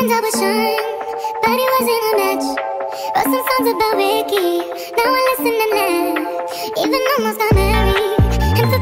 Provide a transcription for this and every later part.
and was Sean, but he wasn't a match. Wrote some songs about Ricky, now I listen and laugh. Even almost got married,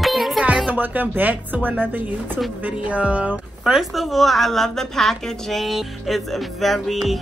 Hey guys and welcome back to another YouTube video. First of all, I love the packaging. It's very,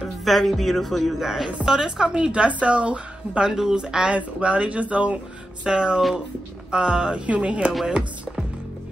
very beautiful, you guys. So this company does sell bundles as well. They just don't sell uh, human hair wigs.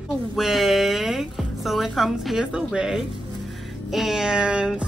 Wig. So it comes, here's the wig. And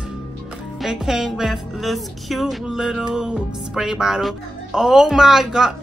it came with this cute little spray bottle. Oh my god.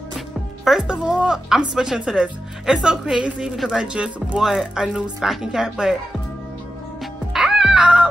First of all, I'm switching to this. It's so crazy because I just bought a new stocking cap, but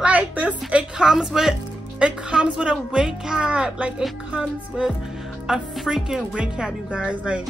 like this, it comes with, it comes with a wig cap. Like it comes with a freaking wig cap, you guys. Like,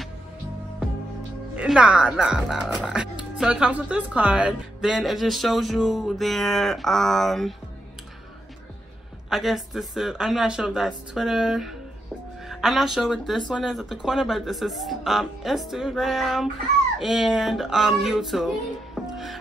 nah, nah, nah, nah, nah. So it comes with this card. Then it just shows you their, um, I guess this is, I'm not sure if that's Twitter. I'm not sure what this one is at the corner, but this is um, Instagram and um, YouTube.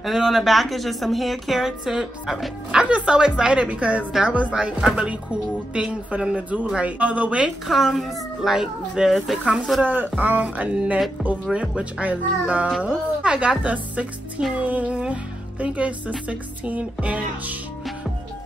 And then on the back is just some hair care tips. All right. I'm just so excited because that was like a really cool thing for them to do. Like, oh, the wig comes like this. It comes with a um a net over it, which I love. I got the 16, I think it's the 16 inch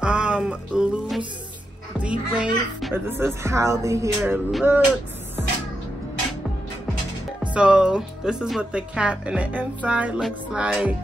um loose deep wave. But this is how the hair looks. So this is what the cap and the inside looks like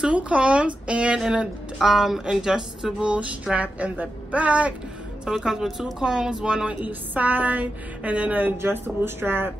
two combs and an um, adjustable strap in the back. So it comes with two combs, one on each side, and then an adjustable strap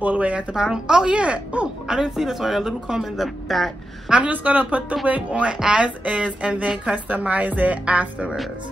all the way at the bottom. Oh yeah, oh, I didn't see this one, a little comb in the back. I'm just gonna put the wig on as is and then customize it afterwards.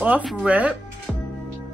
Off rip,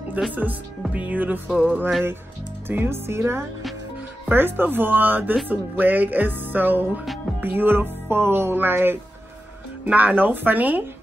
this is beautiful. Like, do you see that? First of all, this wig is so beautiful. Like, nah, no funny.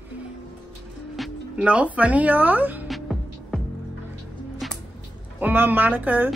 No funny, y'all. With my Monica,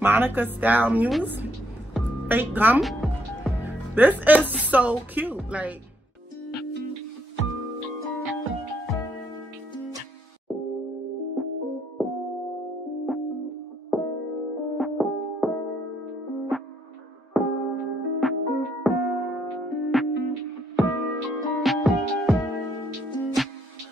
Monica style muse, fake gum. This is so cute. Like,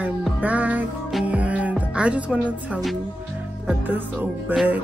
I'm back and I just want to tell you that this wig,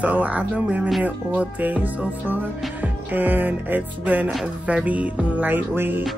so I've been wearing it all day so far and it's been very lightweight.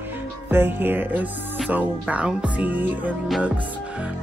The hair is so bouncy. It looks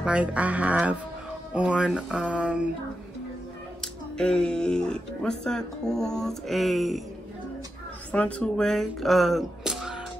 like I have on um a, what's that called? A frontal wig, uh,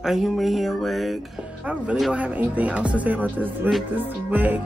a human hair wig. I really don't have anything else to say about this wig. This wig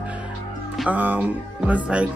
um was like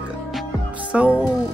so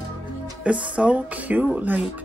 it's so cute. Like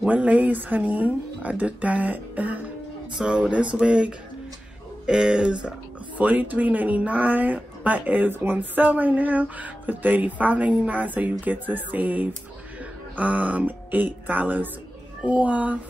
one lace, honey. I did that. So this wig is $43.99 but is on sale right now for $35.99 so you get to save um $8 off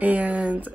and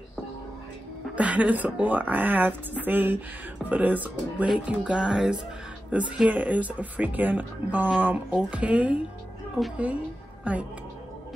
that is all I have to say for this wig, you guys. This hair is a freaking bomb, okay? Okay? Like,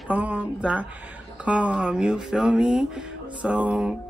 bomb.com, you feel me? So,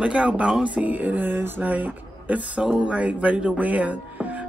look how bouncy it is. Like, it's so, like, ready to wear.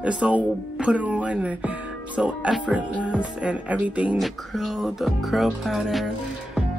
It's so put on and so effortless and everything. The curl, the curl pattern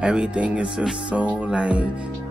everything is just so like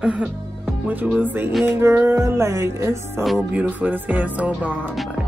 what you was saying girl like it's so beautiful this hair is so bomb but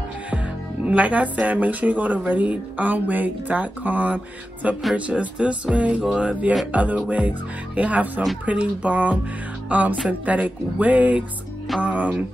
like I said, make sure you go to readywig.com to purchase this wig or their other wigs. They have some pretty bomb um, synthetic wigs Um,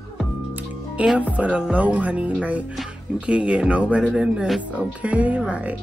and for the low, honey, like you can't get no better than this, okay? Like